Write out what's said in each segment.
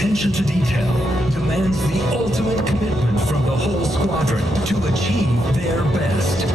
attention to detail demands the ultimate commitment from the whole squadron to achieve their best.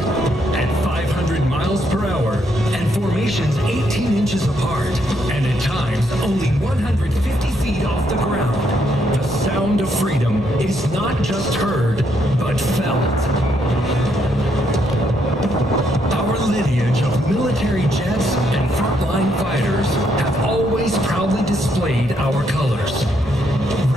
At 500 miles per hour and formations 18 inches apart, and at times only 150 feet off the ground, the sound of freedom is not just heard, but felt.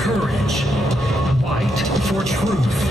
Courage, white for truth,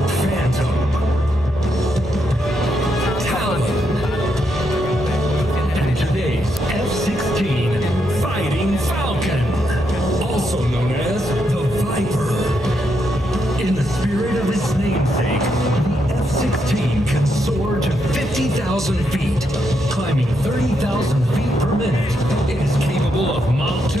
50,000 feet, climbing 30,000 feet per minute. It is capable of Mach 2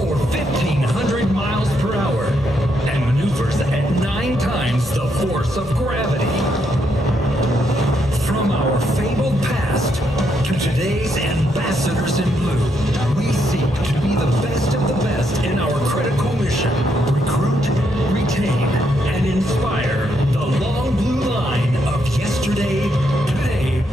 or 1,500 miles per hour, and maneuvers at nine times the force of gravity.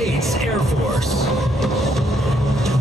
States Air Force.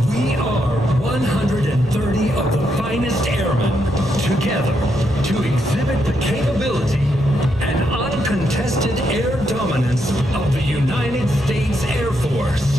We are 130 of the finest airmen together to exhibit the capability and uncontested air dominance of the United States Air Force.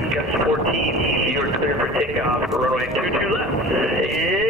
10, 14. You are clear for takeoff, runway 22 left.